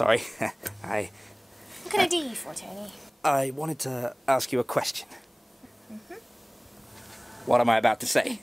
sorry. I What can I do you for, Tony? I wanted to ask you a question. Mhm. What am I about to say?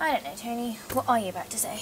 I don't know, Tony. What are you about to say?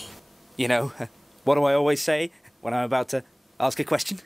you know, what do I always say when I'm about to ask a question?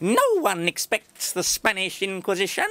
no one expects the Spanish Inquisition.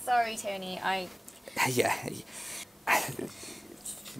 Sorry, Tony. I. Yeah.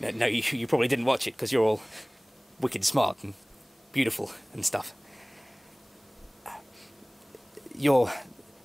No, no you, you probably didn't watch it because you're all wicked smart and beautiful and stuff. You're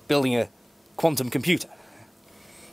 building a quantum computer.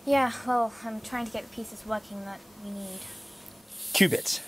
Yeah, well, I'm trying to get the pieces working that we need. Qubits.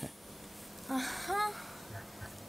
Uh huh.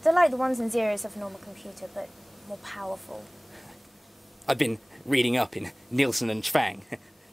They're like the ones and zeros of a normal computer, but more powerful. I've been reading up in Nielsen and Chuang.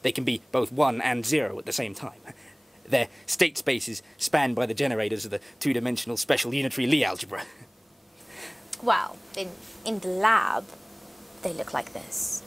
They can be both one and zero at the same time. They're state spaces spanned by the generators of the two dimensional special unitary Lie algebra. Well, in, in the lab, they look like this.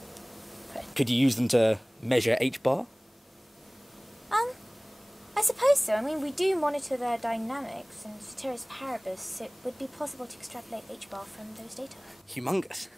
Could you use them to measure H bar? Um, I suppose so. I mean, we do monitor their dynamics, and ceteris paribus, it would be possible to extrapolate H bar from those data. Humongous.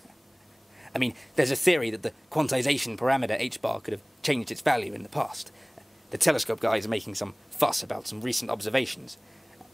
I mean, there's a theory that the quantization parameter H bar could have changed its value in the past. The telescope guys are making some fuss about some recent observations.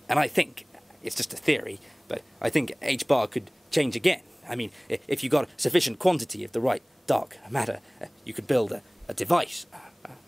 And I think, it's just a theory, but I think H bar could change again. I mean, if you got sufficient quantity of the right dark matter, uh, you could build a, a device,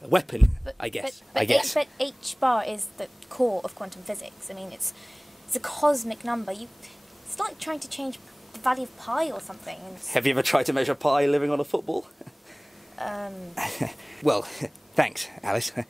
a, weapon, I guess. But, but I guess. H, but H bar is the core of quantum physics. I mean, it's it's a cosmic number. You, it's like trying to change the value of pi or something. Have you ever tried to measure pi living on a football? um, Well, thanks, Alice.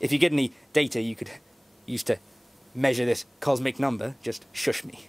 If you get any data you could use to measure this cosmic number, just shush me.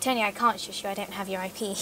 Tony, I can't shush you. I don't have your IP.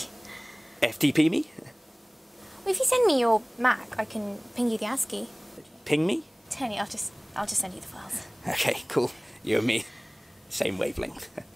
FTP me? Well, if you send me your Mac, I can ping you the ASCII. Ping me? Tony, I'll just I'll just send you the files. Okay, cool. You and me, same wavelength.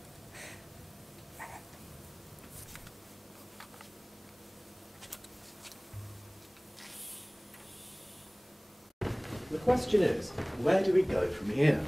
The question is, where do we go from here?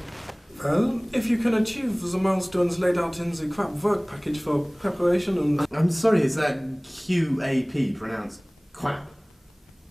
Well, if you can achieve the milestones laid out in the QAP work package for preparation and... I'm sorry, is that QAP pronounced quap?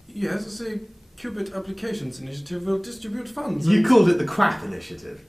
Yes, the Qubit Applications Initiative will distribute funds. You called it the quap initiative.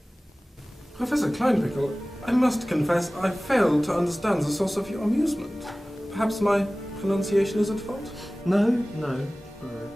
Professor Kleinpickel, I must confess I fail to understand the source of your amusement. Perhaps my pronunciation is at fault? No, no, no.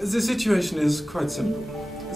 The situation is quite simple.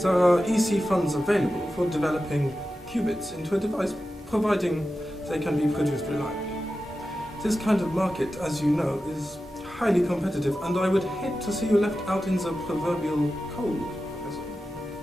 There are EC funds available for developing qubits into a device, providing they can be produced reliably. This kind of market, as you know, is highly competitive, and I would hate to see you left out in the proverbial cold. Professor.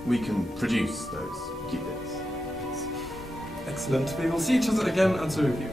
We can produce those qubits. Excellent. We will see each other again at the review.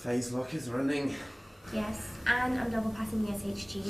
Phase lock is running. Yes, and I'm double passing the SHG,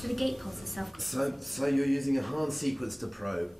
so the gate pulse is self. So, so you're using a Hahn sequence to probe.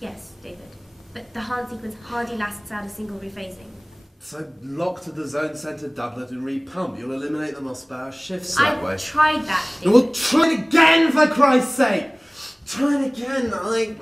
Yes, David. But the Hahn sequence hardly lasts out a single rephasing. So lock to the zone center doublet and repump. You'll eliminate the Mossbauer shifts that way. I've tried that. David. Well, try it again, for Christ's sake! Try it again, I.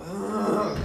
Ugh.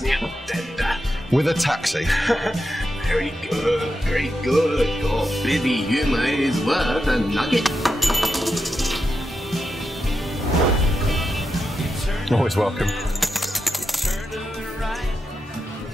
With a taxi. Very good, very good. Your bibby humour is worth a nugget. Always welcome.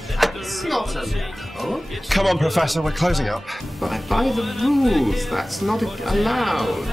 That's not allowed. Come on, Professor, we're closing up. By, by the rules, that's not allowed.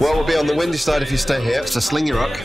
Well, we'll be on the windy side if you stay here, so sling your rock.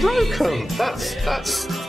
Broken. That's that's.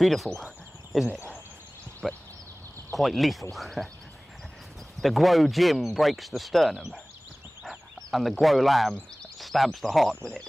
Beautiful, isn't it? But quite lethal. the Grow Jim breaks the sternum, and the Grow Lamb stabs the heart with it.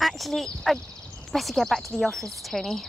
Actually, I'd better get back to the office, Tony.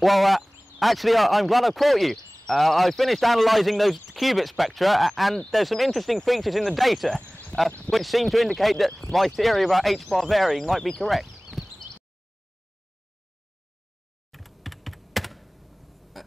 Well, uh, actually, I- I'm glad I caught you. Uh, I finished analysing those qubit spectra, and there's some interesting features in the data, uh, which seem to indicate that my theory about H-bar varying might be correct.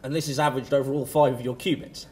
And this is averaged over all five of your qubits.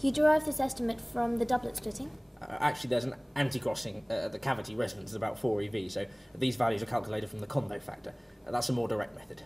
You derive this estimate from the doublet splitting? Uh, actually, there's an anti-crossing uh, at the cavity resonance is about 4 eV, so these values are calculated from the Kondo factor. Uh, that's a more direct method.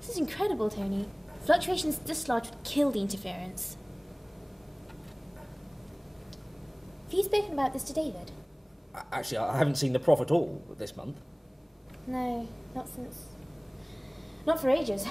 This is incredible, Tony. Fluctuations this large would kill the interference. Have you spoken about this to David? Uh, actually, I haven't seen the prof at all this month. No, not since. Not for ages.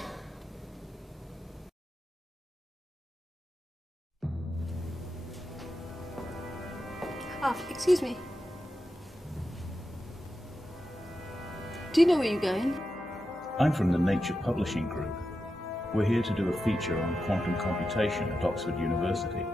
Ah, excuse me. Do you know where you're going? I'm from the Nature Publishing Group. We're here to do a feature on quantum computation at Oxford University.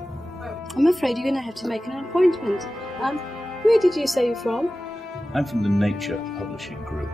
I'm afraid you're going to have to make an appointment. Um, where did you say you're from? I'm from the Nature Publishing Group.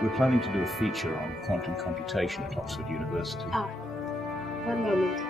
We're planning to do a feature on quantum computation at Oxford University. Ah, one moment.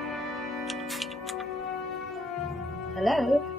Hello?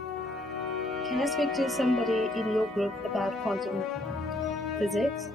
Can I speak to somebody in your group about quantum physics?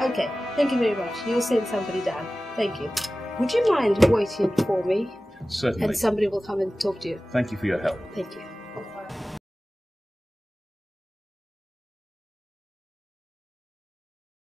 Okay, thank you very much. You'll send somebody down. Thank you. Would you mind waiting for me? Certainly. And somebody will come and talk to you. Thank you for your help. Thank you.